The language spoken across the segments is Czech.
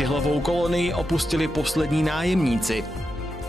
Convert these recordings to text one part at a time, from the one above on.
Cihlovou kolonii opustili poslední nájemníci.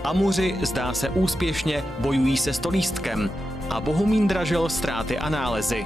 Amuři, zdá se úspěšně, bojují se stolístkem a Bohumín dražil ztráty a nálezy.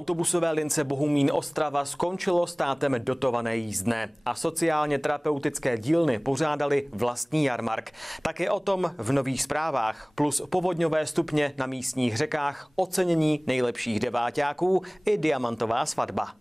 Autobusové lince Bohumín Ostrava skončilo státem dotované jízdné a sociálně terapeutické dílny pořádali vlastní jarmark. Také o tom v nových zprávách, plus povodňové stupně na místních řekách, ocenění nejlepších deváťáků i diamantová svatba.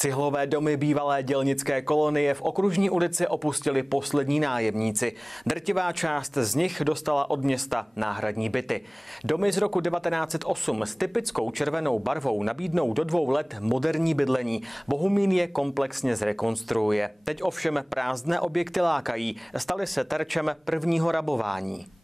Cihlové domy bývalé dělnické kolonie v okružní ulici opustili poslední nájemníci. Drtivá část z nich dostala od města náhradní byty. Domy z roku 1908 s typickou červenou barvou nabídnou do dvou let moderní bydlení. Bohumín je komplexně zrekonstruuje. Teď ovšem prázdné objekty lákají. Staly se terčem prvního rabování.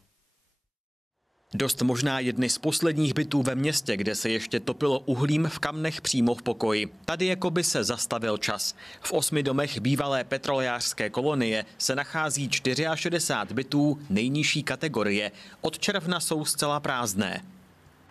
Dost možná jedny z posledních bytů ve městě, kde se ještě topilo uhlím v kamnech přímo v pokoji. Tady jako by se zastavil čas. V osmi domech bývalé petrolejářské kolonie se nachází 64 bytů nejnižší kategorie. Od června jsou zcela prázdné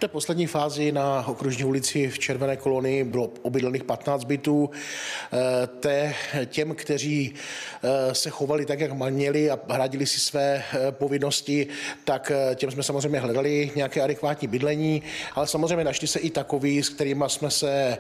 té poslední fázi na okružní ulici v Červené kolonii bylo obydlených 15 bytů. Eh, té, těm, kteří eh, se chovali tak, jak měli a hradili si své eh, povinnosti, tak těm jsme samozřejmě hledali nějaké adekvátní bydlení, ale samozřejmě našli se i takový, s kterými jsme se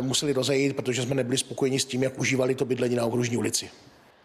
museli rozejít, protože jsme nebyli spokojeni s tím, jak užívali to bydlení na okružní ulici.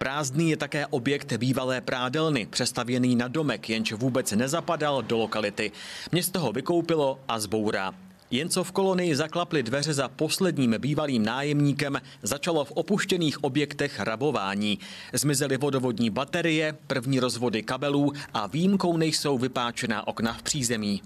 Prázdný je také objekt bývalé prádelny, přestavěný na domek, jenž vůbec nezapadal do lokality. Město ho vykoupilo a zbourá. Jen co v kolonii zaklaply dveře za posledním bývalým nájemníkem, začalo v opuštěných objektech rabování. Zmizely vodovodní baterie, první rozvody kabelů a výjimkou nejsou vypáčená okna v přízemí.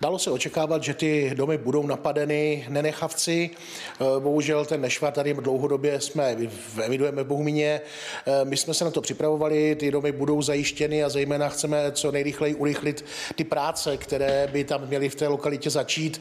Dalo se očekávat, že ty domy budou napadeny nenechavci. Eh, bohužel ten nešvar tady dlouhodobě jsme evidujeme v Bohumíně. Eh, my jsme se na to připravovali, ty domy budou zajištěny a zejména chceme co nejrychleji urychlit ty práce, které by tam měly v té lokalitě začít.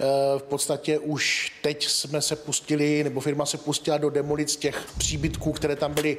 Eh, v podstatě už teď jsme se pustili, nebo firma se pustila do demolic těch příbytků, které tam byly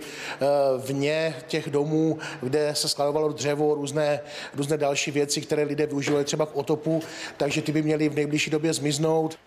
vně těch domů, kde se skladovalo dřevo, různé, různé další věci, které lidé využívali třeba k otopu takže ty by měly v nejbližší době zmiznout.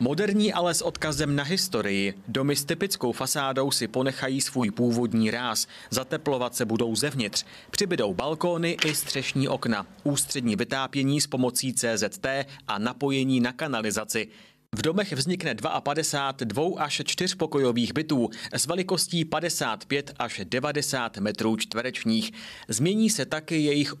Moderní, ale s odkazem na historii. Domy s typickou fasádou si ponechají svůj původní ráz. Zateplovat se budou zevnitř. Přibydou balkóny i střešní okna. Ústřední vytápění s pomocí CZT a napojení na kanalizaci. V domech vznikne 52 dvou až čtyřpokojových bytů s velikostí 55 až 90 metrů čtverečních. Změní se taky jejich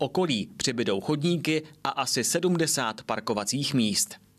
okolí, přibydou chodníky a asi 70 parkovacích míst.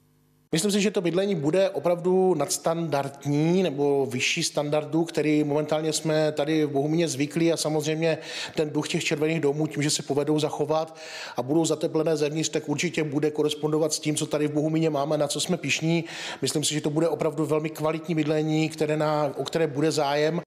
Myslím si, že to bydlení bude opravdu nadstandardní nebo vyšší standardu, který momentálně jsme tady v Bohumíně zvyklí a samozřejmě ten duch těch červených domů tím, že se povedou zachovat a budou zateplené zevnitř, tak určitě bude korespondovat s tím, co tady v Bohumíně máme, na co jsme pišní. Myslím si, že to bude opravdu velmi kvalitní bydlení, které na, o které bude zájem.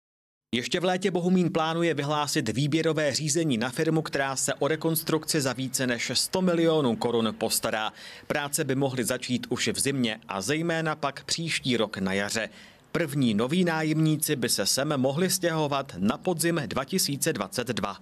Ještě v létě Bohumín plánuje vyhlásit výběrové řízení na firmu, která se o rekonstrukci za více než 100 milionů korun postará. Práce by mohly začít už v zimě a zejména pak příští rok na jaře. První noví nájemníci by se sem mohli stěhovat na podzim 2022.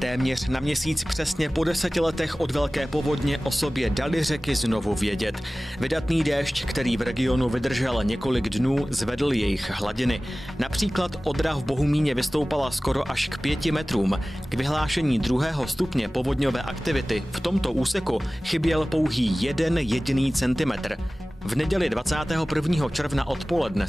Téměř na měsíc přesně po deseti letech od velké povodně o sobě dali řeky znovu vědět. Vydatný déšť, který v regionu vydržel několik dnů, zvedl jejich hladiny. Například Odra v Bohumíně vystoupala skoro až k pěti metrům. K vyhlášení druhého stupně povodňové aktivity v tomto úseku chyběl pouhý jeden jediný centimetr. V neděli 21. června odpoledne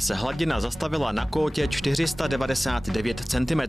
se hladina zastavila na kótě 499 cm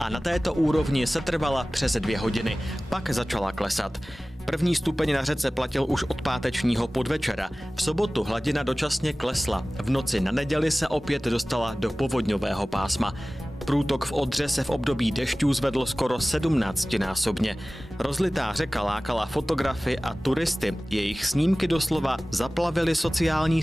a na této úrovni se trvala přes dvě hodiny. Pak začala klesat. První stupeň na řece platil už od pátečního podvečera. V sobotu hladina dočasně klesla. V noci na neděli se opět dostala do povodňového pásma. Průtok v Odře se v období dešťů zvedl skoro 17násobně. Rozlitá řeka lákala fotografy a turisty. Jejich snímky doslova zaplavily sociální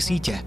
sítě.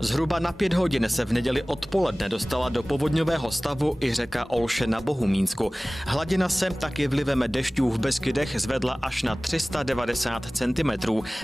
Zhruba na pět hodin se v neděli odpoledne dostala do povodňového stavu i řeka Olše na Bohumínsku. Hladina se taky vlivem dešťů v Beskydech zvedla až na 390 cm,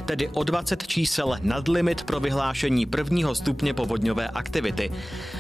tedy o 20 čísel nad limit pro vyhlášení prvního stupně povodňové aktivity.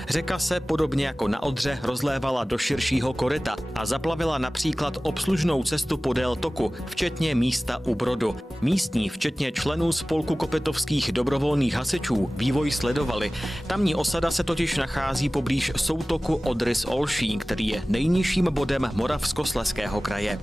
Řeka se podobně jako na Odře rozlévala do širšího koryta a zaplavila například obslužnou cestu podél toku, včetně místa u Brodu. Místní, včetně členů spolku kopetovských dobrovolných hasičů, vývoj sledovali sledovali. Tamní osada se totiž nachází poblíž soutoku Odrys Olší, který je nejnižším bodem Moravskosleského kraje.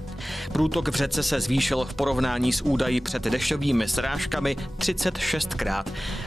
Průtok v řece se zvýšil v porovnání s údají před dešťovými srážkami 36krát.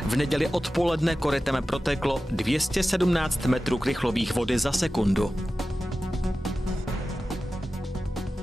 V neděli odpoledne korytem proteklo 217 metrů krychlových vody za sekundu.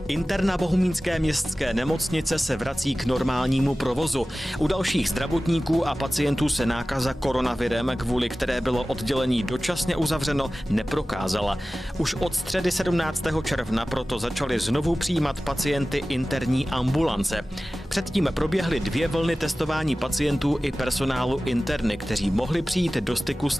Interna Bohumínské městské nemocnice se vrací k normálnímu provozu. U dalších zdravotníků a pacientů se nákaza koronavirem, kvůli které bylo oddělení dočasně uzavřeno, neprokázala. Už od středy 17. června proto začaly znovu přijímat pacienty interní ambulance. Předtím proběhly dvě vlny testování pacientů i personálu interny, kteří mohli přijít do styku s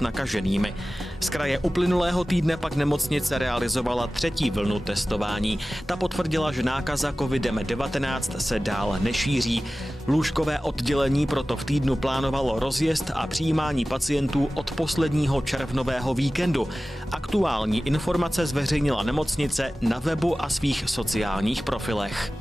nakaženými. Z kraje uplynulého týdne pak nemocnice realizovala třetí vlnu testování. Ta potvrdila potvrdila, že nákaza COVID-19 se dál nešíří. Lůžkové oddělení proto v týdnu plánovalo rozjezd a přijímání pacientů od posledního červnového víkendu. Aktuální informace zveřejnila nemocnice na webu a svých sociálních profilech.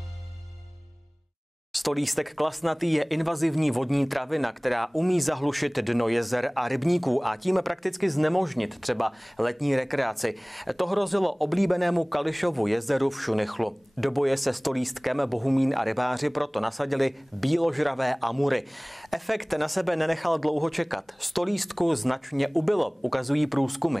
Stolístek klasnatý je invazivní vodní travina, která umí zahlušit dno jezer a rybníků a tím prakticky znemožnit třeba letní rekreaci. To hrozilo oblíbenému Kališovu jezeru v Šunichlu. Do boje se stolístkem Bohumín a rybáři proto nasadili bíložravé amury. Efekt na sebe nenechal dlouho čekat. Stolístku značně ubylo, ukazují průzkumy.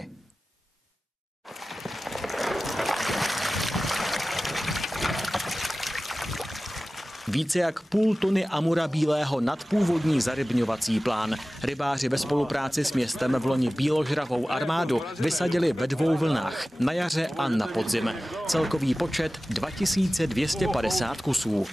Více jak půl tuny amura bílého nadpůvodní zarybňovací plán. Rybáři ve spolupráci s městem v loni bíložravou armádu vysadili ve dvou vlnách, na jaře a na podzim. Celkový počet 2250 kusů.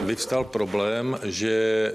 Vyvstal problém, že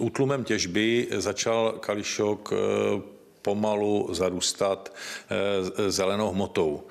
útlumem těžby začal kališok eh, pomalu zarůstat eh, zelenou hmotou.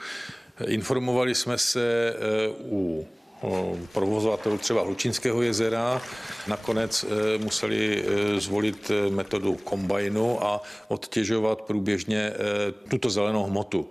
Informovali jsme se eh, u provozovatelů třeba Hlučínského jezera. Nakonec e, museli e, zvolit e, metodu kombajnu a odtěžovat průběžně tuto zelenou hmotu.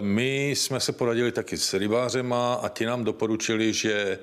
My jsme se poradili taky s rybářema a ti nám doporučili, že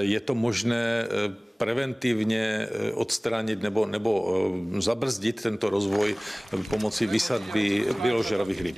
je to možné preventivně odstranit nebo, nebo zabrzdit tento rozvoj pomocí vysadby běložerových ryb.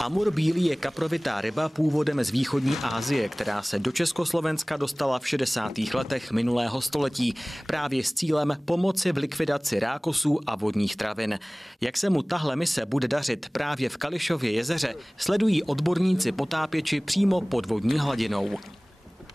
Amur bílý je kaprovitá ryba původem z východní Asie, která se do Československa dostala v 60. letech minulého století právě s cílem pomoci v likvidaci rákosů a vodních travin. Jak se mu tahle mise bude dařit právě v Kališově jezeře, sledují odborníci potápěči přímo pod vodní hladinou.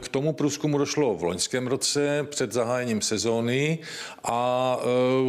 K tomu průzkumu došlo v loňském roce před zahájením sezóny a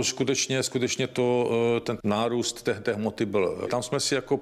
e, skutečně, skutečně to, e, ten nárůst té, té hmoty byl. Tam jsme si jako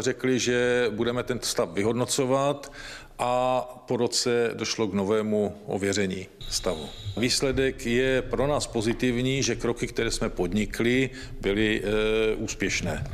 řekli, že budeme ten stav vyhodnocovat a po roce došlo k novému ověření stavu. Výsledek je pro nás pozitivní, že kroky, které jsme podnikli, byly e, úspěšné.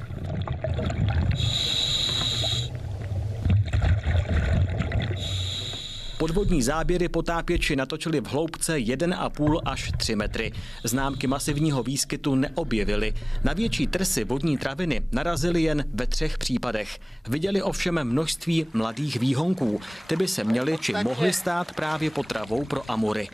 Podvodní záběry potápěči natočili v hloubce 1,5 až 3 metry. Známky masivního výskytu neobjevili. Na větší trsy vodní traviny narazili jen ve třech případech. Viděli ovšem množství mladých výhonků. Ty by se měly či mohly stát právě potravou pro amury.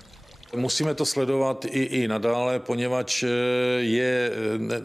Musíme to sledovat i, i nadále, poněvadž eh, je,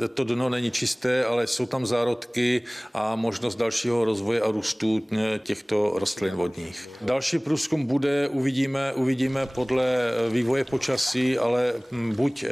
eh, to dno není čisté, ale jsou tam zárodky a možnost dalšího rozvoje a růstu eh, těchto rostlin vodních. Další průzkum bude, uvidíme, uvidíme podle vývoje počasí, ale hm, buď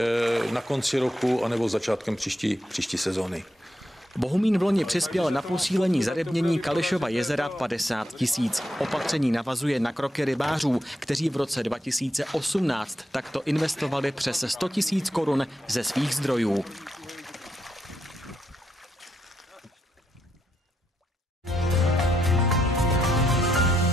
na konci roku, anebo začátkem příští, příští sezóny. Bohumín v loni přispěl na posílení zarybnění Kališova jezera 50 tisíc. Opatření navazuje na kroky rybářů, kteří v roce 2018 takto investovali přes 100 tisíc korun ze svých zdrojů.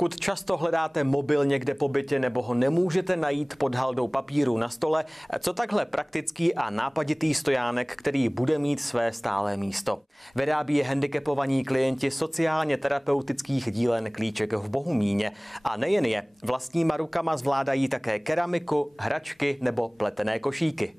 Pokud často hledáte mobil někde po bytě nebo ho nemůžete najít pod haldou papíru na stole, co takhle praktický a nápaditý stojánek, který bude mít své stálé místo. Vyrábí je handicapovaní klienti sociálně terapeutických dílen Klíček v Bohumíně. A nejen je, vlastníma rukama zvládají také keramiku, hračky nebo pletené košíky.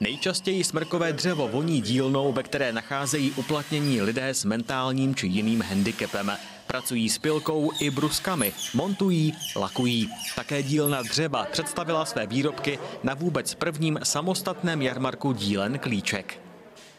Nejčastěji smrkové dřevo voní dílnou, ve které nacházejí uplatnění lidé s mentálním či jiným handicapem. Pracují s pilkou i bruskami, montují, lakují. Také dílna dřeva představila své výrobky na vůbec prvním samostatném jarmarku dílen Klíček.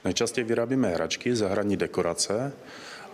Nejčastěji vyrábíme hračky, zahradní dekorace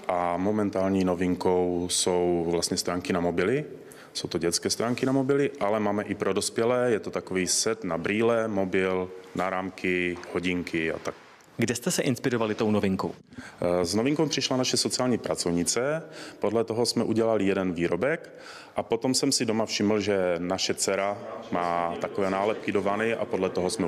a momentální novinkou jsou vlastně stánky na mobily, jsou to dětské stránky na mobily, ale máme i pro dospělé. Je to takový set na brýle, mobil, náramky, hodinky a tak. Kde jste se inspirovali tou novinkou? Eh, s novinkou přišla naše sociální pracovnice, podle toho jsme udělali jeden výrobek a potom jsem si doma všiml, že naše dcera má takové nálepky do vany a podle toho jsme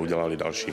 udělali další.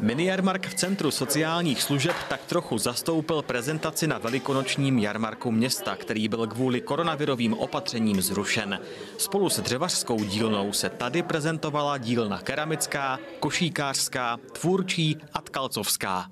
Mini jarmark v Centru sociálních služeb tak trochu zastoupil prezentaci na velikonočním jarmarku města, který byl kvůli koronavirovým opatřením zrušen. Spolu s dřevařskou dílnou se tady prezentovala dílna keramická, košíkářská, tvůrčí a tkalcovská.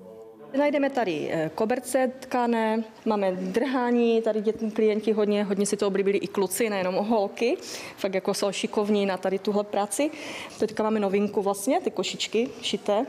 Najdeme tady eh, koberce tkané, máme drhání, tady dětní klienti hodně, hodně si to oblíbili i kluci, nejenom holky, fakt jako jsou šikovní na tady tuhle práci. Teďka máme novinku vlastně, ty košičky šité.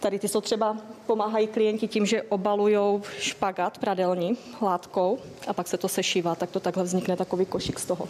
Tady ty jsou třeba, pomáhají klienti tím, že obalují špagat pradelní látkou a pak se to sešívá, tak to takhle vznikne takový košík z toho.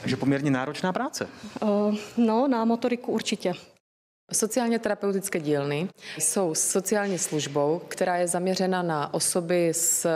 Takže poměrně náročná práce. Uh, no, na motoriku určitě. Sociálně terapeutické dílny jsou sociální službou, která je zaměřena na osoby s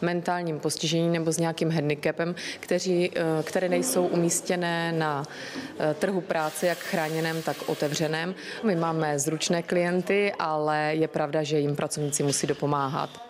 mentálním postižením nebo s nějakým handicapem, kteří, eh, které nejsou umístěné na eh, trhu práce, jak chráněném, tak otevřeném. My máme zručné klienty, ale je pravda, že jim pracovníci musí dopomáhat.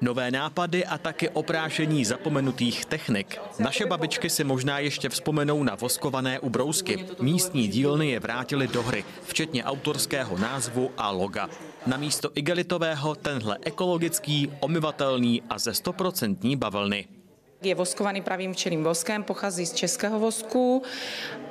Nové nápady a taky oprášení zapomenutých technik. Naše babičky si možná ještě vzpomenou na voskované ubrousky. Místní dílny je vrátily do hry, včetně autorského názvu a loga. Na místo igelitového tenhle ekologický, omyvatelný a ze stoprocentní bavlny. Je voskovaný pravým včelým voskem, pochází z českého vosku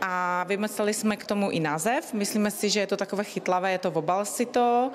a vymysleli jsme k tomu i název. Myslíme si, že je to takové chytlavé, je to obal si to.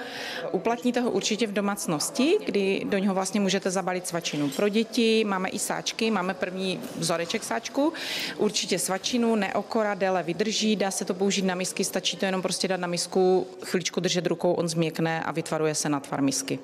Uplatníte ho určitě v domácnosti, kdy do něho vlastně můžete zabalit svačinu pro děti. Máme i sáčky, máme první vzoreček sáčku. Určitě svačinu, neokora, déle vydrží, dá se to použít na misky, stačí to jenom prostě dát na misku, chviličku držet rukou, on změkne a vytvaruje se na tvar misky.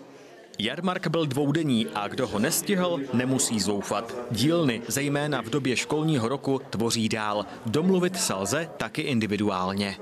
Jarmark byl dvoudenní a kdo ho nestihl, nemusí zoufat. Dílny, zejména v době školního roku, tvoří dál. Domluvit se lze taky individuálně.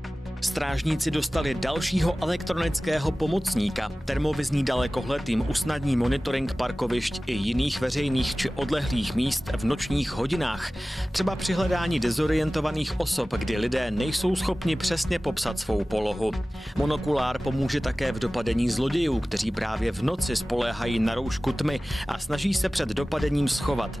Strážníci dostali dalšího elektronického pomocníka. Termovizní dalekohled jim usnadní monitoring parkovišť i jiných veřejných či odlehlých míst v nočních hodinách. Třeba při hledání dezorientovaných osob, kdy lidé nejsou schopni přesně popsat svou polohu. Monokulár pomůže také v dopadení zlodějů, kteří právě v noci spoléhají na roušku tmy a snaží se před dopadením schovat,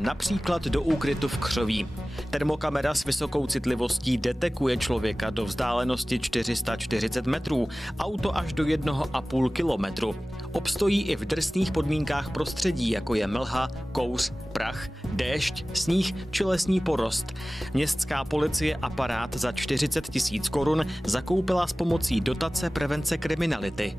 například do úkrytu v křoví. Termokamera s vysokou citlivostí detekuje člověka do vzdálenosti 440 metrů, auto až do 1,5 kilometru. Obstojí i v drsných podmínkách prostředí, jako je mlha, kouř, prach, déšť, sníh či lesní porost. Městská policie aparát za 40 tisíc korun zakoupila s pomocí dotace prevence kriminality.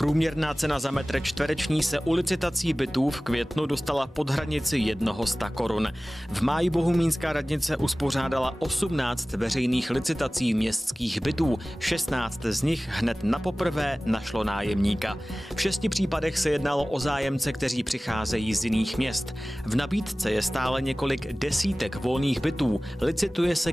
Průměrná cena za metr čtvereční se u licitací bytů v květnu dostala pod hranici jednoho sta korun. V máji Bohumínská radnice uspořádala 18 veřejných licitací městských bytů. 16 z nich hned na poprvé našlo nájemníka. V šesti případech se jednalo o zájemce, kteří přicházejí z jiných měst. V nabídce je stále několik desítek volných bytů. Licituje se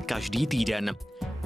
každý týden.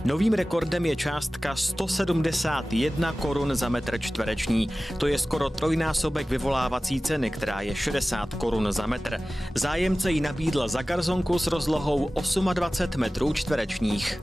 Novým rekordem je částka 171 korun za metr čtvereční. To je skoro trojnásobek vyvolávací ceny, která je 60 korun za metr. Zájemce ji nabídl za garzonku s rozlohou 28 metrů čtverečních.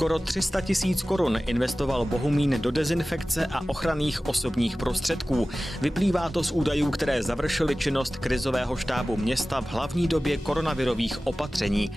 Skoro 300 tisíc korun investoval Bohumín do dezinfekce a ochranných osobních prostředků. Vyplývá to z údajů, které završily činnost krizového štábu města v hlavní době koronavirových opatření.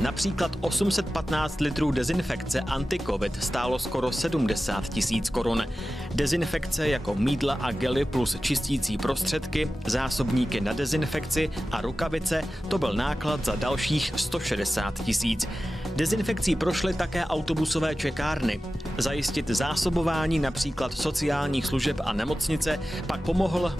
Například 815 litrů dezinfekce anti-covid stálo skoro 70 tisíc korun. Dezinfekce jako mídla a gely plus čistící prostředky, zásobníky na dezinfekci a rukavice to byl náklad za dalších 160 tisíc. Dezinfekcí prošly také autobusové čekárny. Zajistit zásobování například sociálních služeb a nemocnice pak pomohl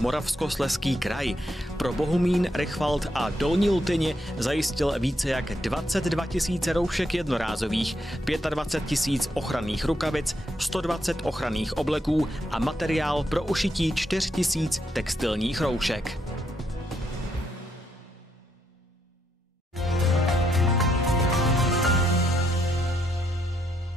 Moravskosleský kraj. Pro Bohumín, Rychvald a Dolní Lutyni zajistil více jak 22 tisíce roušek jednorázových, 25 tisíc ochranných rukavic, 120 ochranných obleků a materiál pro ušití 4 tisíc textilních roušek.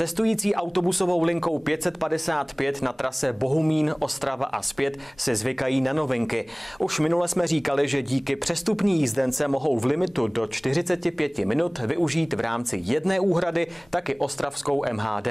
Cestující autobusovou linkou 555 na trase Bohumín, Ostrava a zpět se zvykají na novinky. Už minule jsme říkali, že díky přestupní jízdence mohou v limitu do 45 minut využít v rámci jedné úhrady taky ostravskou MHD.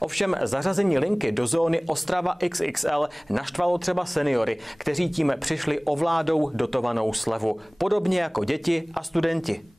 Ovšem zařazení linky do zóny Ostrava XXL naštvalo třeba seniory, kteří tím přišli ovládou dotovanou slevu. Podobně jako děti a studenti.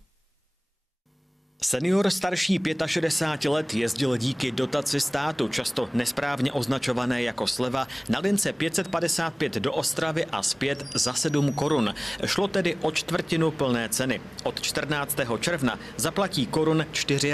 Senior starší 65 let jezdil díky dotaci státu, často nesprávně označované jako sleva, na lince 555 do Ostravy a zpět za 7 korun. Šlo tedy o čtvrtinu plné ceny. Od 14. června zaplatí korun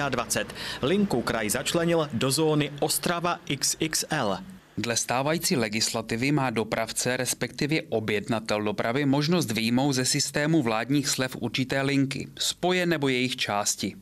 24. Linku kraj začlenil do zóny Ostrava XXL. Dle stávající legislativy má dopravce, respektive objednatel dopravy, možnost výjmout ze systému vládních slev určité linky, spoje nebo jejich části.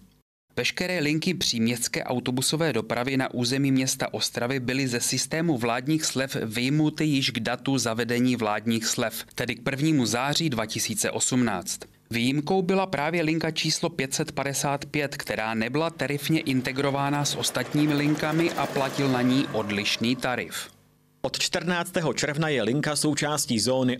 Veškeré linky příměstské autobusové dopravy na území města Ostravy byly ze systému vládních slev vyjmuty již k datu zavedení vládních slev, tedy k 1. září 2018. Výjimkou byla právě linka číslo 555, která nebyla tarifně integrována s ostatními linkami a platil na ní odlišný tarif. Od 14. června je linka součástí zóny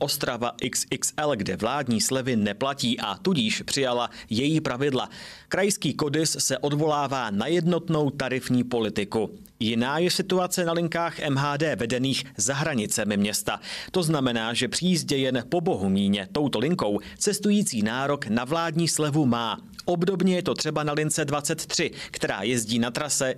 Ostrava XXL, kde vládní slevy neplatí a tudíž přijala její pravidla. Krajský kodis se odvolává na jednotnou tarifní politiku. Jiná je situace na linkách MHD vedených za hranicemi města. To znamená, že při jízdě jen po Bohumíně touto linkou cestující nárok na vládní slevu má. Obdobně je to třeba na lince 23, která jezdí na trase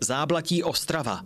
Záblatí Ostrava.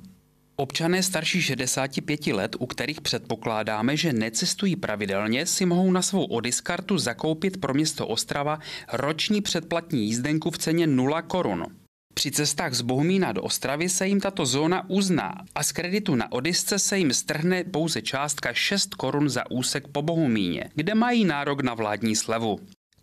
Občané starší 65 let, u kterých předpokládáme, že necestují pravidelně, si mohou na svou Odiskartu zakoupit pro město Ostrava roční předplatní jízdenku v ceně 0 korun. Při cestách z Bohumína do Ostravy se jim tato zóna uzná a z kreditu na Odisce se jim strhne pouze částka 6 korun za úsek po Bohumíně, kde mají nárok na vládní slevu.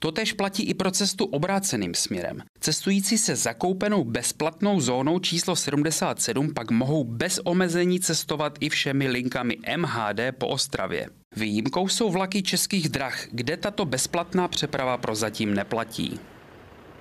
Totež platí i pro cestu obráceným směrem. Cestující se zakoupenou bezplatnou zónou číslo 77 pak mohou bez omezení cestovat i všemi linkami MHD po Ostravě. Výjimkou jsou vlaky českých drah, kde tato bezplatná přeprava prozatím neplatí.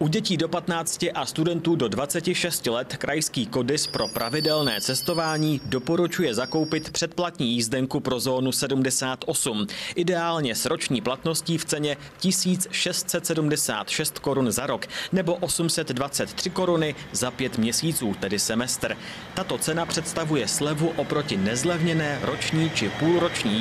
U dětí do 15 a studentů do 26 let krajský kodis pro pravidelné cestování doporučuje zakoupit předplatní jízdenku pro zónu 78, ideálně s roční platností v ceně 1676 korun za rok nebo 823 koruny za pět měsíců, tedy semestr. Tato cena představuje slevu oproti nezlevněné roční či půlroční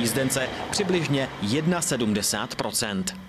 jízdence přibližně 1,70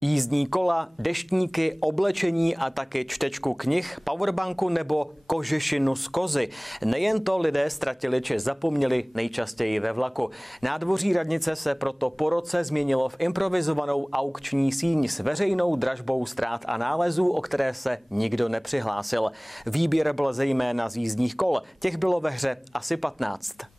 Jízdní kola, deštníky, oblečení a taky čtečku knih, powerbanku nebo kožešinu z kozy. Nejen to lidé ztratili či zapomněli nejčastěji ve vlaku. Nádvoří radnice se proto po roce změnilo v improvizovanou aukční síň s veřejnou dražbou ztrát a nálezů, o které se nikdo nepřihlásil. Výběr byl zejména z jízdních kol. Těch bylo ve hře asi 15.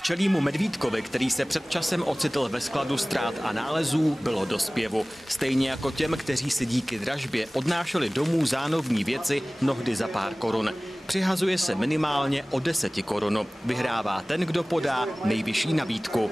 Včelímu Medvídkovi, který se před časem ocitl ve skladu ztrát a nálezů, bylo do zpěvu. Stejně jako těm, kteří si díky dražbě odnášeli domů zánovní věci mnohdy za pár korun. Přihazuje se minimálně o 10 korun. Vyhrává ten, kdo podá nejvyšší nabídku.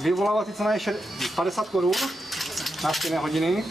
Vyvolávací cena je 50 korun na hodiny.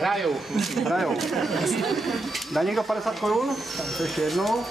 Hrajou. Hrajou. Dá někdo 50 korun? Ještě jednou.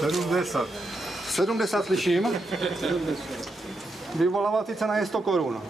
70. 70 slyším. Vyvolávací cena je 100 korun.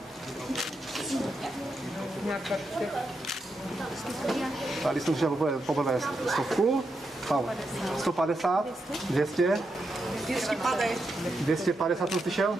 Tady jsem přišel poprvé, poprvé stovku, 150, 200, 250 jsem slyšel.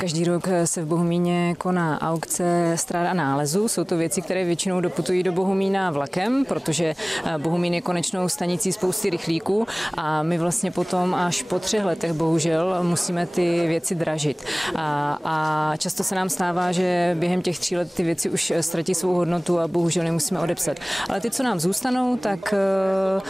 Každý rok se v Bohumíně koná aukce stráda nálezu. Jsou to věci, které většinou doputují do Bohumína vlakem, protože eh, Bohumín je konečnou stanicí spousty rychlíků a my vlastně potom až po třech letech bohužel musíme ty věci dražit. A, a často se nám stává, že během těch tří let ty věci už ztratí svou hodnotu a bohužel nemusíme odepsat. Ale ty, co nám zůstanou, tak eh,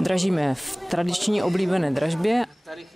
dražíme v tradiční oblíbené dražbě.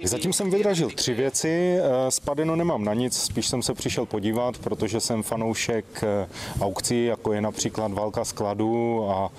Zatím jsem vydražil tři věci, eh, spadeno nemám na nic, spíš jsem se přišel podívat, protože jsem fanoušek eh, aukcí, jako je například Válka skladu a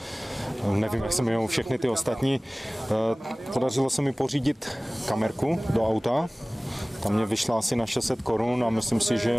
eh, nevím, jak se jmenují všechny ty ostatní. Podařilo se mi pořídit kamerku do auta, tam mě vyšla asi na 600 korun a myslím si, že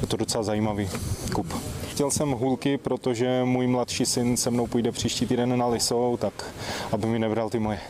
je to docela zajímavý kup. Chtěl jsem hůlky, protože můj mladší syn se mnou půjde příští týden na Lisou, tak aby mi nebral ty moje.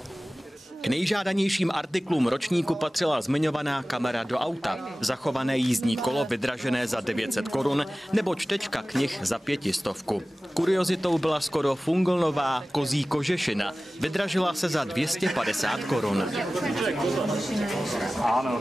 K nejžádanějším artiklům ročníku patřila zmiňovaná kamera do auta, zachované jízdní kolo vydražené za 900 korun nebo čtečka knih za pětistovku. Kuriozitou byla skoro funglnová kozí kožešina. Vydražila se za 250 korun. Ano.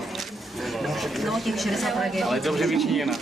No, těch 60 Ale dobře vyčiněna.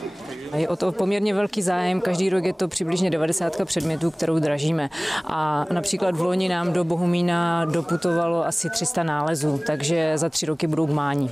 Je o to poměrně velký zájem, každý rok je to přibližně 90 předmětů, kterou dražíme. A například v loni nám do Bohumína doputovalo asi 300 nálezů, takže za tři roky budou gmání.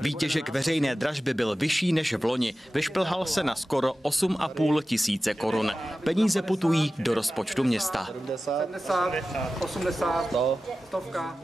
Výtěžek veřejné dražby byl vyšší než v loni. Vyšplhal se na skoro 8,5 tisíce korun. Peníze putují do rozpočtu města. 70, 80, stovka.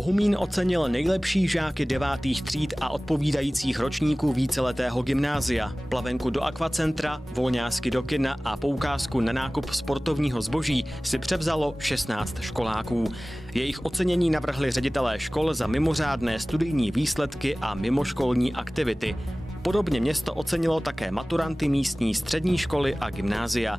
Bohumín ocenil nejlepší žáky devátých tříd a odpovídajících ročníků víceletého gymnázia, plavenku do akvacentra, volňásky do kina a poukázku na nákup sportovního zboží si převzalo 16 školáků. Jejich ocenění navrhli ředitelé škol za mimořádné studijní výsledky a mimoškolní aktivity. Podobně město ocenilo také maturanty místní střední školy a gymnázia.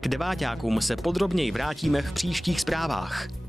K deváťákům se podrobněji vrátíme v příštích zprávách.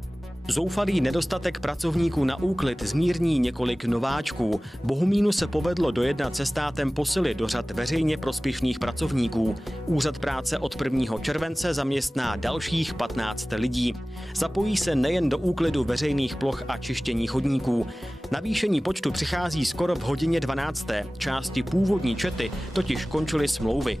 Zoufalý nedostatek pracovníků na úklid zmírní několik nováčků. Bohumínu se povedlo dojednat se státem posily do řad veřejně prospěšných pracovníků. Úřad práce od 1. července zaměstná dalších 15 lidí. Zapojí se nejen do úklidu veřejných ploch a čištění chodníků. Navýšení počtu přichází skoro v hodině 12. Části původní čety totiž končily smlouvy.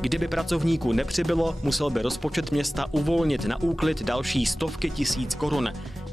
Kdyby pracovníků nepřibylo, musel by rozpočet města uvolnit na úklid další stovky tisíc korun.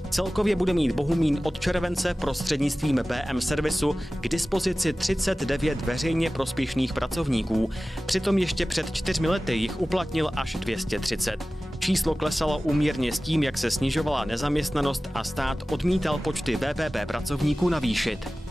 Celkově bude mít Bohumín od července prostřednictvím BM servisu k dispozici 39 veřejně prospěšných pracovníků. Přitom ještě před čtyřmi lety jich uplatnil až 230. Číslo klesalo úměrně s tím, jak se snižovala nezaměstnanost a stát odmítal počty VPP pracovníků navýšit.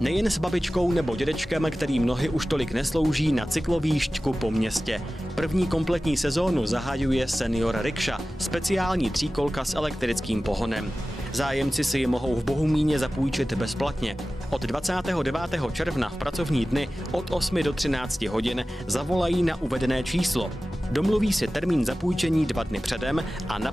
Nejen s babičkou nebo dědečkem, který mnohy už tolik neslouží na cyklovýšťku po městě. První kompletní sezónu zahajuje Senior Riksha, speciální tříkolka s elektrickým pohonem. Zájemci si ji mohou v Bohumíně zapůjčit bezplatně. Od 29. června v pracovní dny od 8 do 13 hodin zavolají na uvedené číslo. Domluví si termín zapůjčení dva dny předem a na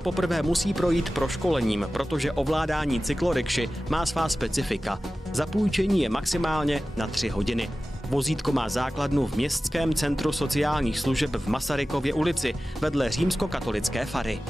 poprvé musí projít proškolením, protože ovládání cyklorikši má svá specifika. Zapůjčení je maximálně na 3 hodiny. Vozítko má základnu v Městském centru sociálních služeb v Masarykově ulici vedle římskokatolické fary.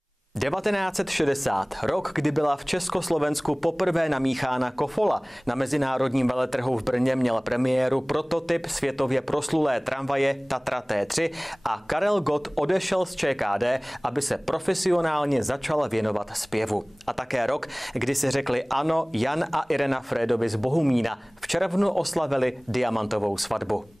1960, rok, kdy byla v Československu poprvé namíchána kofola. Na mezinárodním veletrhu v Brně měl premiéru prototyp světově proslulé tramvaje Tatra T3 a Karel Gott odešel z ČKD, aby se profesionálně začal věnovat zpěvu. A také rok, kdy si řekli ano Jan a Irena Fredovi z Bohumína. V červnu oslavili diamantovou svatbu.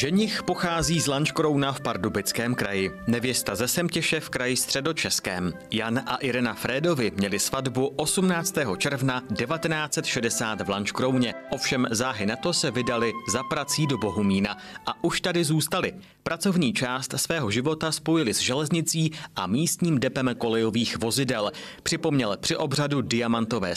Ženich pochází z Lančkrouna v Pardubickém kraji. Nevěsta ze Semtěše v kraji středočeském. Jan a Irena Frédovi měli svatbu 18. června 1960 v Lančkrouně. Ovšem záhy na to se vydali za prací do Bohumína a už tady zůstali. Pracovní část svého života spojili s železnicí a místním depem kolejových vozidel. Připomněl při obřadu diamantové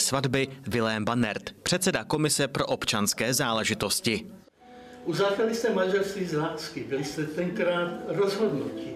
svatby Vilém Banert, předseda Komise pro občanské záležitosti. Uzavřeli jste manželství z lásky, byli jste tenkrát rozhodnutí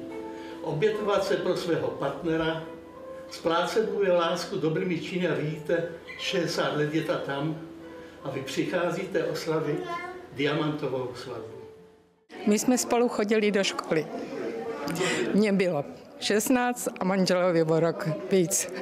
obětovat se pro svého partnera, splácet mu je lásku dobrými činy a vidíte, 60 let je ta tam a vy přicházíte oslavit diamantovou svatbu. My jsme spolu chodili do školy. Mně bylo 16 a manželovi bylo rok víc.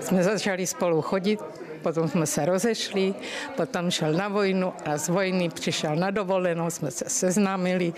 Jsme začali spolu chodit, potom jsme se rozešli, potom šel na vojnu a z vojny přišel na dovolenou, jsme se seznámili,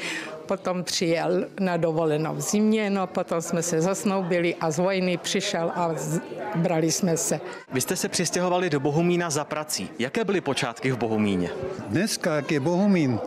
potom přijel na dovolenou v zimě, no potom jsme se zasnoubili a z vojny přišel a z... brali jsme se. Vy jste se přistěhovali do Bohumína za prací. Jaké byly počátky v Bohumíně? Dneska, jak je Bohumín,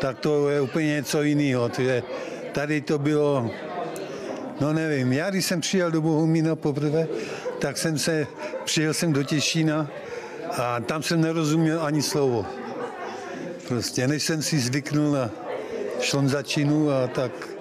tak to je úplně něco jiného. Tady to bylo, no nevím, já když jsem přijel do Bohumína poprvé, tak jsem se, přijel jsem do Těšína a tam jsem nerozuměl ani slovo. Prostě než jsem si zvyknul na šlonzačinu a tak.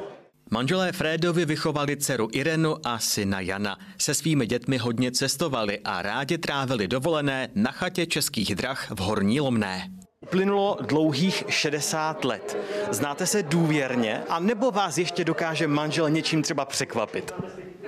Manželé Frédovi vychovali dceru Irenu a syna Jana. Se svými dětmi hodně cestovali a rádi trávili dovolené na chatě českých drah v Horní Lomné. Uplynulo dlouhých 60 let. Znáte se důvěrně a nebo vás ještě dokáže manžel něčím třeba překvapit?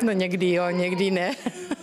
No někdy jo, někdy ne.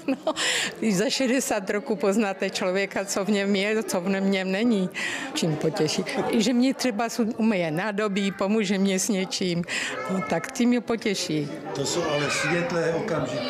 No, když za 60 roku poznáte člověka, co v něm je, co v něm není, čím potěší. I že mě třeba uměje nádobí, pomůže mě s něčím, no, tak tím mě potěší. To jsou ale světlé okamžiky.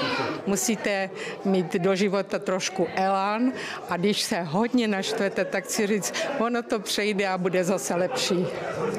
Musíte mít do života trošku elán a když se hodně naštvete, tak si říct, ono to přejde a bude zase lepší.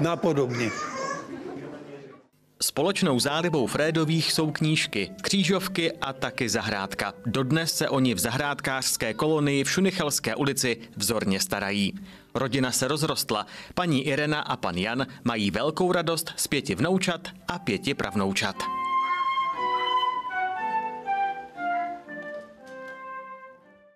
Napodobně. Společnou zálibou Frédových jsou knížky, křížovky a taky zahrádka. Dodnes se oni v zahrádkářské kolonii v Šunichelské ulici vzorně starají. Rodina se rozrostla. Paní Irena a pan Jan mají velkou radost z pěti vnoučat a pěti pravnoučat.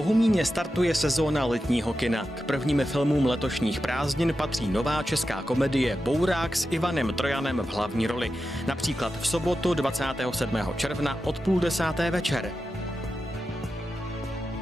Bohumíně startuje sezóna letního kina. K prvním filmům letošních prázdnin patří nová česká komedie Bourák s Ivanem Trojanem v hlavní roli. Například v sobotu 27. června od půl desáté večer.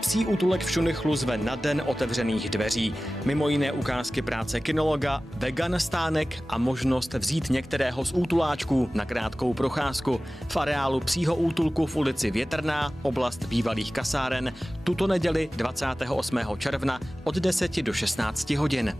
Psí útulek v Šunychlu zve na den otevřených dveří. Mimo jiné ukázky práce kinologa, vegan stánek a možnost vzít některého z útuláčků na krátkou procházku. V areálu psího útulku v ulici Větrná, oblast bývalých kasáren, tuto neděli 28. června od 10 do 16 hodin.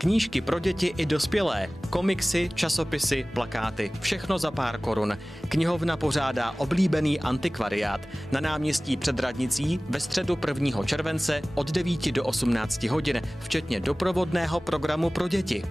Knížky pro děti i dospělé, komiksy, časopisy, plakáty, všechno za pár korun. Knihovna pořádá oblíbený antikvariát na náměstí před radnicí ve středu 1. července od 9 do 18 hodin, včetně doprovodného programu pro děti.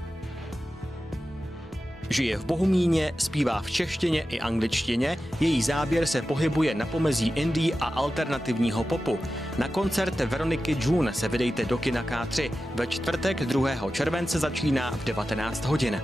Žije v Bohumíně, zpívá v češtině i angličtině, její záběr se pohybuje na pomezí indie a alternativního popu. Na koncert Veroniky June se vydejte do kina K3. Ve čtvrtek 2. července začíná v 19 hodin.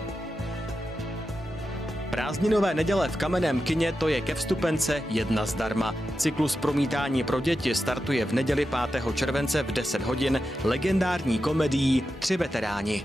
Prázdninové neděle v kamenném kině to je ke vstupence jedna zdarma. Cyklus promítání pro děti startuje v neděli 5. července v 10 hodin legendární komedií Tři veteráni.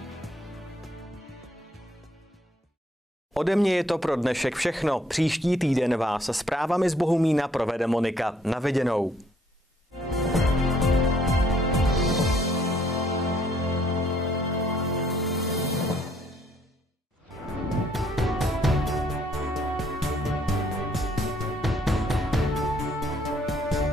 Ode mě je to pro dnešek všechno. Příští týden vás s zprávami z Bohumína provede Monika. Na viděnou.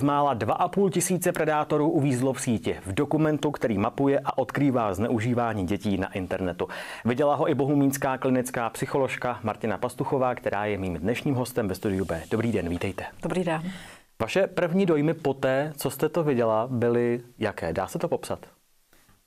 Bezmála 2,5 tisíce predátorů uvízlo v síti v dokumentu, který mapuje a odkrývá zneužívání dětí na internetu. Viděla ho i bohumínská klinická psycholožka Martina Pastuchová, která je mým dnešním hostem ve studiu B. Dobrý den, vítejte. Dobrý den. Vaše první dojmy po té, co jste to viděla, byly jaké? Dá se to popsat?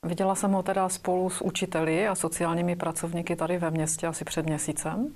Viděla jsem ho teda spolu s učiteli a sociálními pracovníky tady ve městě asi před měsícem.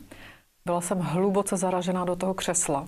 Byla jsem hluboce zaražená do toho křesla.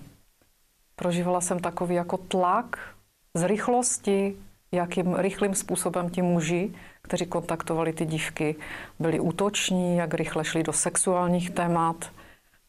Prožívala jsem takový jako tlak z rychlosti, jakým rychlým způsobem ti muži, kteří kontaktovali ty dívky, byli útoční, jak rychle šli do sexuálních témat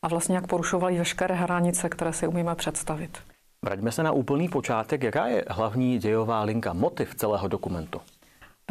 a vlastně jak porušovali veškeré hranice, které si umíme představit. Vraťme se na úplný počátek. Jaká je hlavní dějová linka, motiv celého dokumentu?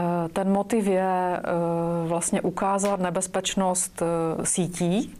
Eh, ten motiv je eh, vlastně ukázat nebezpečnost eh, sítí.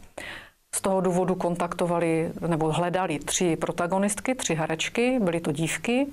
Z toho důvodu kontaktovali nebo hledali tři protagonistky, tři herečky, byly to dívky,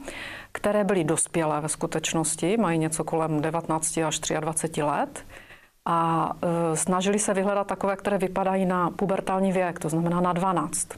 které byly dospělé ve skutečnosti, mají něco kolem 19 až 23 let. A snažili se vyhledat takové, které vypadají na pubertální věk, to znamená na 12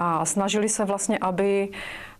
a snažili se vlastně, aby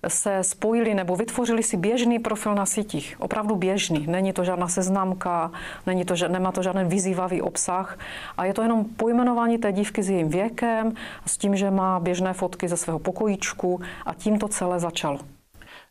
se spojili nebo vytvořili si běžný profil na sítích. Opravdu běžný. Není to žádná seznamka, není to, nemá to žádný vyzývavý obsah a je to jenom pojmenování té dívky s jejím věkem, s tím, že má běžné fotky ze svého pokojíčku a tím to celé začalo.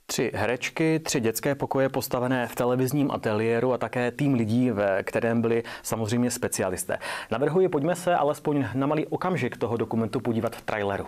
Tři herečky, tři dětské pokoje postavené v televizním ateliéru a také tým lidí, ve kterém byli samozřejmě specialisté. Navrhuji, pojďme se alespoň na malý okamžik toho dokumentu podívat v traileru.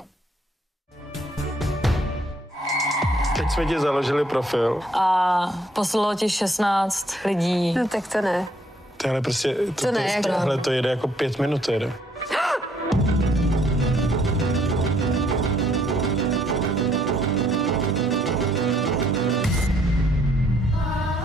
Teď jsme ti založili profil. A poslalo ti 16 lidí. No tak to ne. To ale prostě, to, to ne, to, tohle to jede jako pět minut, to jede.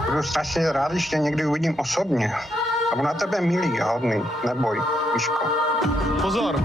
Budu strašně rád, když tě někdy uvidím osobně. A na tebe milý a hodný, neboj, Miško. Pozor,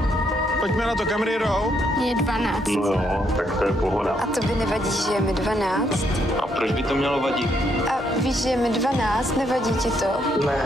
Pojďme na to, Camry Row. Je 12. No jo, tak to je pohoda. A to by nevadí, že je mi 12? A proč by to mělo vadit? A víš, že je mi 12, nevadí ti to? Ne,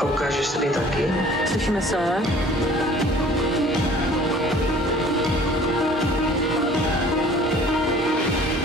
a ukážeš se mi taky? Slyšíme se.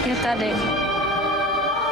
Je tady.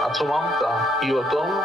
A co mamka? I o tom?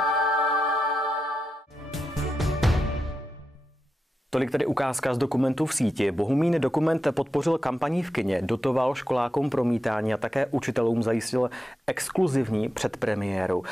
Tolik tedy ukázka z dokumentu v síti. Bohumín dokument podpořil kampaní v kině, dotoval školákům promítání a také učitelům zajistil exkluzivní předpremiéru.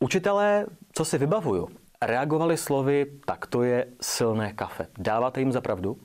Učitelé, co si vybavuju, reagovali slovy, tak to je silné kafe. Dáváte jim za pravdu?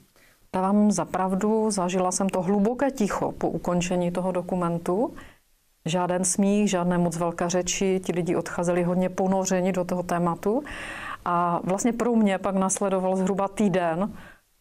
Dávám za pravdu, zažila jsem to hluboké ticho po ukončení toho dokumentu. Žáden smích, žádné moc velké řeči, ti lidi odcházeli hodně ponořeni do toho tématu. A vlastně pro mě pak nasledoval zhruba týden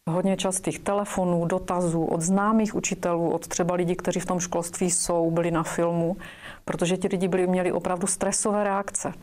hodně častých telefonů, dotazů od známých učitelů, od třeba lidí, kteří v tom školství jsou, byli na filmu, protože ti lidi byli, měli opravdu stresové reakce.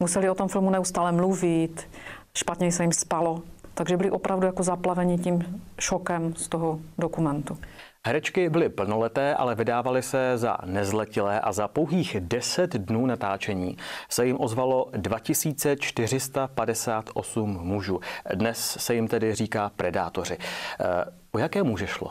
Museli o tom filmu neustále mluvit, špatně se jim spalo, takže byli opravdu jako zaplaveni tím šokem z toho dokumentu. Herečky byly plnoleté, ale vydávaly se za nezletilé a za pouhých 10 dnů natáčení se jim ozvalo 2458 mužů. Dnes se jim tedy říká predátoři. Eh, o jaké muže šlo?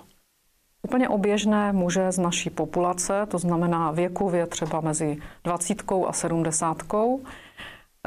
Úplně oběžné muže z naší populace, to znamená věkově třeba mezi 20 a 70.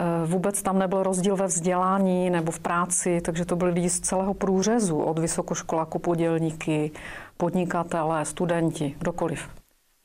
Eh, vůbec tam nebyl rozdíl ve vzdělání nebo v práci, takže to byli lidi z celého průřezu, od vysokoškoláku po dělníky, podnikatelé, studenti, kdokoliv.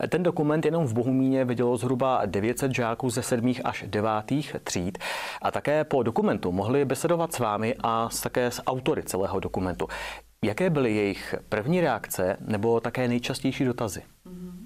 Ten dokument jenom v Bohumíně vidělo zhruba 900 žáků ze sedmých až devátých tříd a také po dokumentu mohli besedovat s vámi a také s autory celého dokumentu. Jaké byly jejich první reakce nebo také nejčastější dotazy? Eh,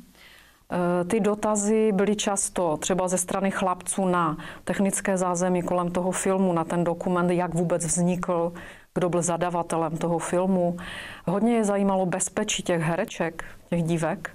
ty dotazy byly často třeba ze strany chlapců na technické zázemí kolem toho filmu, na ten dokument, jak vůbec vznikl, kdo byl zadavatelem toho filmu. Hodně je zajímalo bezpečí těch hereček, těch dívek.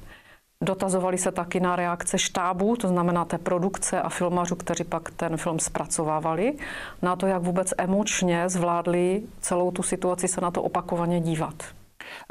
Dotazovali se taky na reakce štábu, to znamená té produkce a filmařů, kteří pak ten film zpracovávali, na to, jak vůbec emočně zvládli celou tu situaci se na to opakovaně dívat.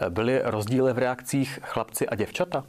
Byly rozdíly v reakcích chlapci a děvčata?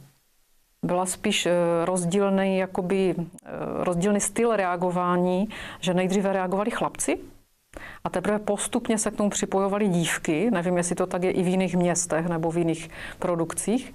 Byla spíš eh, rozdílný, jakoby, eh, rozdílný styl reagování, že nejdříve reagovali chlapci, a teprve postupně se k tomu připojovali dívky. Nevím, jestli to tak je i v jiných městech nebo v jiných produkcích.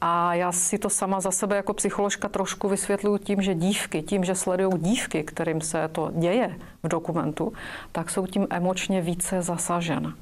A já si to sama za sebe jako psycholožka trošku vysvětluju tím, že dívky, tím, že sledují dívky, kterým se to děje v dokumentu, tak jsou tím emočně více zasažen.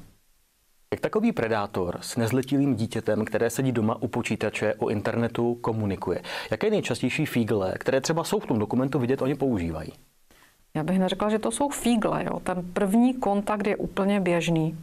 Jak takový predátor s nezletilým dítětem, které sedí doma u počítače, u internetu, komunikuje? Jaké nejčastější fígle, které třeba jsou v tom dokumentu vidět, oni používají? Já bych neřekla, že to jsou fígle. Jo. Ten první kontakt je úplně běžný.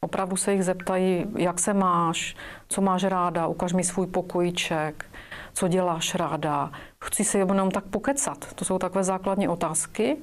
Opravdu se jich zeptají, jak se máš, co máš ráda, ukaž mi svůj pokojíček, co děláš ráda, chci si jenom tak pokecat. To jsou takové základní otázky,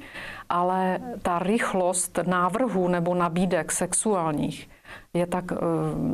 ale ta rychlost návrhů nebo nabídek sexuálních je tak e,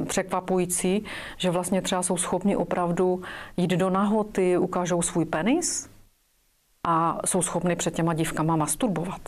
překvapující, že vlastně třeba jsou schopni opravdu jít do nahoty, ukážou svůj penis a jsou schopni před těma dívkama masturbovat.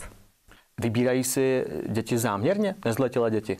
Vybírají si děti záměrně, nezletilé děti?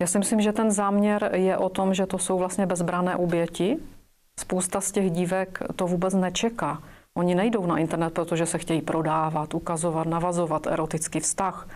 Já si myslím, že ten záměr je o tom, že to jsou vlastně bezbrané oběti. Spousta z těch dívek to vůbec nečeká. Oni nejdou na internet, protože se chtějí prodávat, ukazovat, navazovat erotický vztah.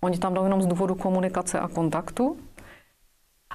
Oni tam jdou jenom z důvodu komunikace a kontaktu.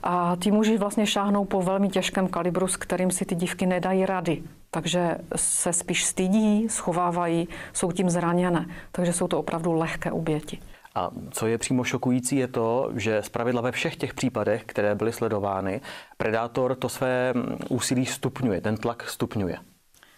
A ti muži vlastně šáhnou po velmi těžkém kalibru, s kterým si ty dívky nedají rady. Takže se spíš stydí, schovávají, jsou tím zraněné. Takže jsou to opravdu lehké oběti. A co je přímo šokující, je to, že zpravidla ve všech těch případech, které byly sledovány, predátor to své úsilí stupňuje, ten tlak stupňuje.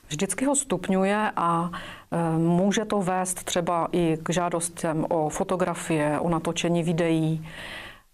Vždycky ho stupňuje a e, může to vést třeba i k žádostem o fotografie, o natočení videí.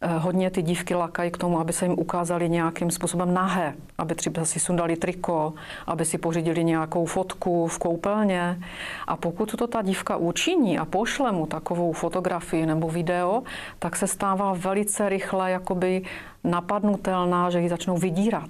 E, hodně ty dívky lakají k tomu, aby se jim ukázali nějakým způsobem nahé, aby třeba si sundali triko, aby si pořídili nějakou fotku v koupelně. A pokud to ta dívka učiní a pošle mu takovou fotografii nebo video, tak se stává velice rychle jakoby napadnutelná, že ji začnou vydírat.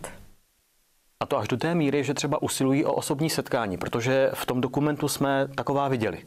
A to až do té míry, že třeba usilují o osobní setkání, protože v tom dokumentu jsme taková viděli.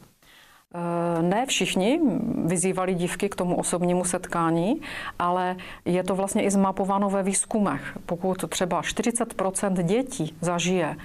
Eh, ne všichni vyzývali dívky k tomu osobnímu setkání, ale je to vlastně i zmapováno ve výzkumech. Pokud třeba 40% dětí zažije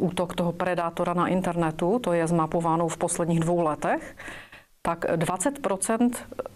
útok toho predátora na internetu, to je zmapováno v posledních dvou letech, tak 20%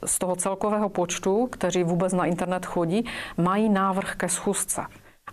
z toho celkového počtu, kteří vůbec na internet chodí, mají návrh ke schůzce.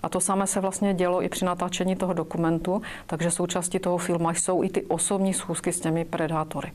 A to samé se vlastně dělo i při natáčení toho dokumentu, takže součástí toho filmu jsou i ty osobní schůzky s těmi predátory.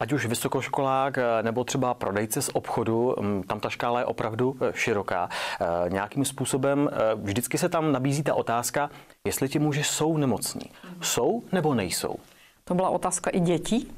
Ať už vysokoškolák eh, nebo třeba prodejce z obchodu, mm, tam ta škála je opravdu eh, široká. Eh, nějakým způsobem vždycky se tam nabízí ta otázka, jestli ti muži jsou nemocní. Jsou nebo nejsou? To byla otázka i dětí,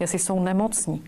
jestli jsou nemocní.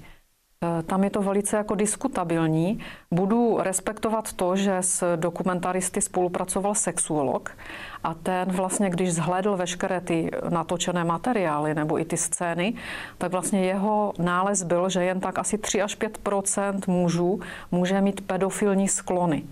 Eh, tam je to velice jako diskutabilní. Budu respektovat to, že s dokumentaristy spolupracoval sexuolog a ten vlastně, když zhlédl veškeré ty natočené materiály nebo i ty scény, tak vlastně jeho nález byl, že jen tak asi 3 až 5% mužů může mít pedofilní sklony.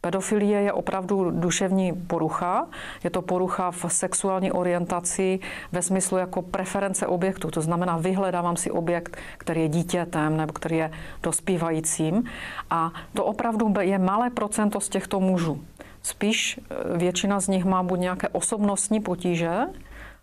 Pedofilie je opravdu duševní porucha. Je to porucha v sexuální orientaci ve smyslu jako preference objektu. To znamená, vyhledávám si objekt, který je dítětem nebo který je dospívajícím. A to opravdu je malé procento z těchto mužů. Spíš e, většina z nich má buď nějaké osobnostní potíže,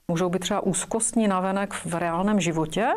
můžou být třeba úzkostní navenek v reálném životě,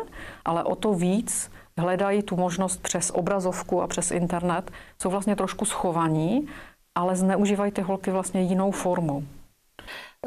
ale o to víc hledají tu možnost přes obrazovku a přes internet, jsou vlastně trošku schovaní ale zneužívají ty holky vlastně jinou formou.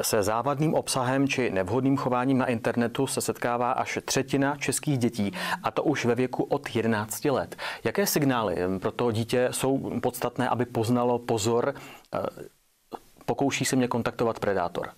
Se závadným obsahem či nevhodným chováním na internetu se setkává až třetina českých dětí, a to už ve věku od 11 let. Jaké signály pro to dítě jsou podstatné, aby poznalo pozor, eh, pokouší se mě kontaktovat predátor?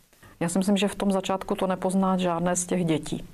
Já si myslím, že v tom začátku to nepozná žádné z těch dětí.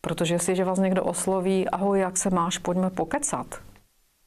Protože jestliže vás někdo osloví, ahoj, jak se máš, pojďme pokecat,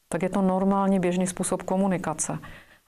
tak je to normální běžný způsob komunikace.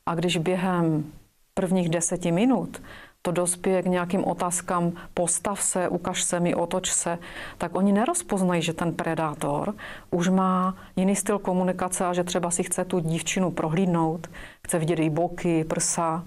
A když během prvních deseti minut to dospěje k nějakým otázkám, postav se, ukaž se mi, otoč se, tak oni nerozpoznají, že ten predátor už má jiný styl komunikace a že třeba si chce tu dívčinu prohlídnout, chce vidět její boky, prsa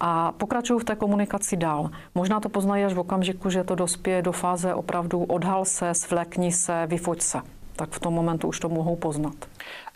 a pokračují v té komunikaci dál. Možná to poznají až v okamžiku, že to dospěje do fáze opravdu odhal se, svlekni se, vyfoť se tak v tom momentu už to mohou poznat.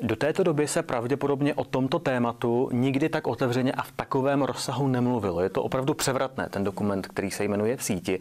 Do této doby se pravděpodobně o tomto tématu nikdy tak otevřeně a v takovém rozsahu nemluvilo. Je to opravdu převratné, ten dokument, který se jmenuje v síti.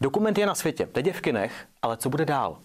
Dokument je na světě, teď je v kinech, ale co bude dál?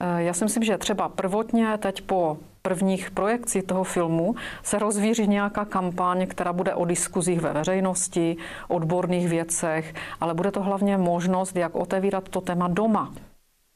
Eh, já si myslím, že třeba prvotně teď po prvních projekcí toho filmu se rozvíří nějaká kampaň, která bude o diskuzích ve veřejnosti, odborných věcech, ale bude to hlavně možnost, jak otevírat to téma doma.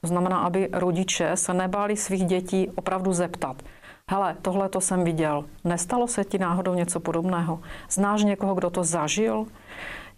To znamená, aby rodiče se nebáli svých dětí opravdu zeptat. Hele, tohle to jsem viděl. Nestalo se ti náhodou něco podobného? Znáš někoho, kdo to zažil?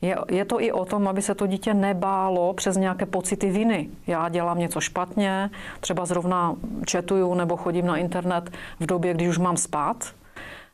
Je, je to i o tom, aby se to dítě nebálo přes nějaké pocity viny. Já dělám něco špatně, třeba zrovna četuju nebo chodím na internet v době, když už mám spát,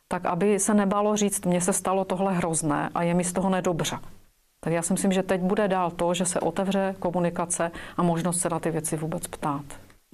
tak aby se nebálo říct, mně se stalo tohle hrozné a je mi z toho nedobře. Tak já si myslím, že teď bude dál to, že se otevře komunikace a možnost se na ty věci vůbec ptát.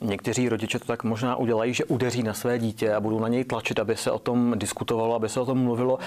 Někteří rodiče to tak možná udělají, že udeří na své dítě a budou na něj tlačit, aby se o tom diskutovalo, aby se o tom mluvilo.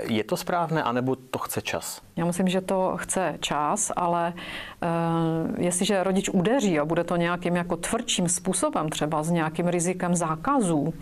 Je to správné, anebo to chce čas? Já myslím, že to chce čas, ale uh, jestliže rodič udeří a bude to nějakým jako tvrdším způsobem, třeba s nějakým rizikem zákazů,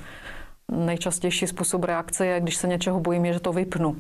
nejčastější způsob reakce je, když se něčeho bojím, je, že to vypnu.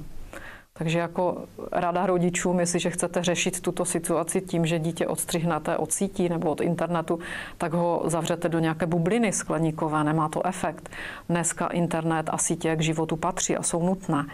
Takže jako rada rodičům, jestliže chcete řešit tuto situaci tím, že dítě odstřihnete od sítí nebo od internetu, tak ho zavřete do nějaké bubliny skleníkové, nemá to efekt. Dneska internet a sítě k životu patří a jsou nutné.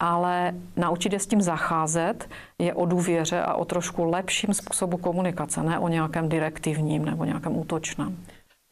Ale naučit je s tím zacházet je o důvěře a o trošku lepším způsobu komunikace, ne o nějakém direktivním nebo nějakém útočném.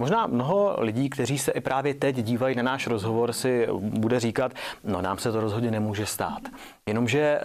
Možná mnoho lidí, kteří se i právě teď dívají na náš rozhovor, si bude říkat, no nám se to rozhodně nemůže stát. Jenomže eh,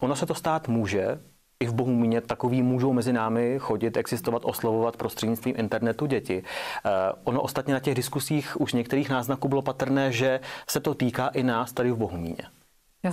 ono se to stát může, i v Bohumíně takový můžou mezi námi chodit, existovat, oslovovat prostřednictvím internetu děti. Eh, ono ostatně na těch diskusích už některých náznaků bylo patrné, že se to týká i nás tady v Bohumíně.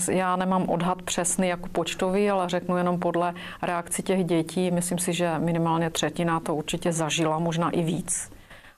Já nemám odhad přesný jako počtový, ale řeknu jenom podle reakcí těch dětí. Myslím si, že minimálně třetina to určitě zažila, možná i víc.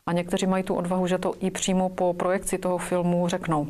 A někteří mají tu odvahu, že to i přímo po projekci toho filmu řeknou.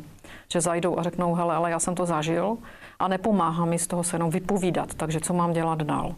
Že zajdou a řeknou, hele, ale já jsem to zažil a nepomáhá mi z toho se jenom vypovídat, takže co mám dělat dál.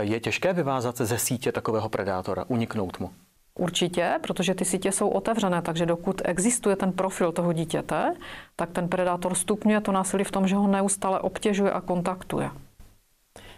Je těžké vyvázat se ze sítě takového predátora, uniknout mu? Určitě, protože ty sítě jsou otevřené, takže dokud existuje ten profil toho dítěte, tak ten predátor stupňuje to násilí v tom, že ho neustále obtěžuje a kontaktuje.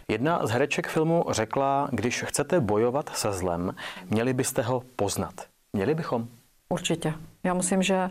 Jedna z hereček filmu řekla, když chcete bojovat se zlem, měli byste ho poznat. Měli bychom? Určitě. Já myslím, že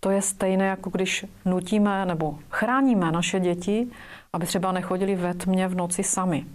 to je stejné, jako když nutíme nebo chráníme naše děti, aby třeba nechodili ve tmě v noci sami.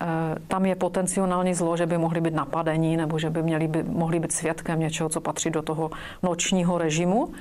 E, tam je potenciální zlo, že by mohli být napadení nebo že by měli by, mohli být svědkem něčeho, co patří do toho nočního režimu.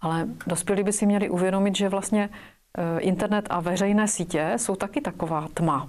Ale dospělí by si měli uvědomit, že vlastně e, internet a veřejné sítě jsou taky taková tma.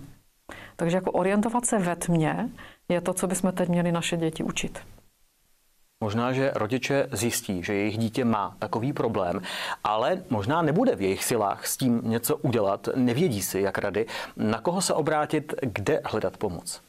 Takže jako orientovat se ve tmě je to, co bychom teď měli naše děti učit. Možná, že rodiče zjistí, že jejich dítě má takový problém, ale možná nebude v jejich silách s tím něco udělat, nevědí si, jak rady, na koho se obrátit, kde hledat pomoc.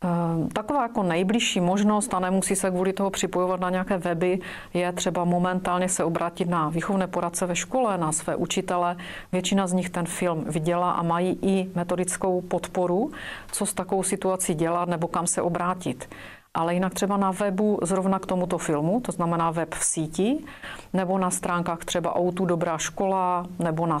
Ehm, taková jako nejbližší možnost, a nemusí se kvůli toho připojovat na nějaké weby, je třeba momentálně se obrátit na výchovné poradce ve škole, na své učitele. Většina z nich ten film viděla a mají i metodickou podporu, co s takovou situací dělat nebo kam se obrátit ale jinak třeba na webu zrovna k tomuto filmu, to znamená web v síti, nebo na stránkách třeba Outu Dobrá škola, nebo na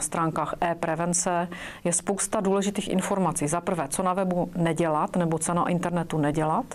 stránkách e-prevence je spousta důležitých informací. Za prvé, co na webu nedělat, nebo co na internetu nedělat,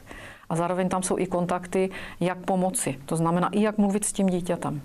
a zároveň tam jsou i kontakty, jak pomoci. To znamená i jak mluvit s tím dítětem.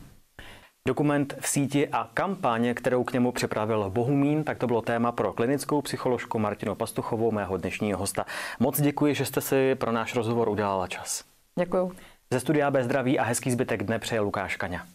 Dokument v síti a kampaně, kterou k němu připravil Bohumín, tak to bylo téma pro klinickou psycholožku Martinu Pastuchovou, mého dnešního hosta. Moc děkuji, že jste si pro náš rozhovor udělala čas. Děkuji. Ze studia Bez zdraví a hezký zbytek dne přeje Lukáš Kaňa.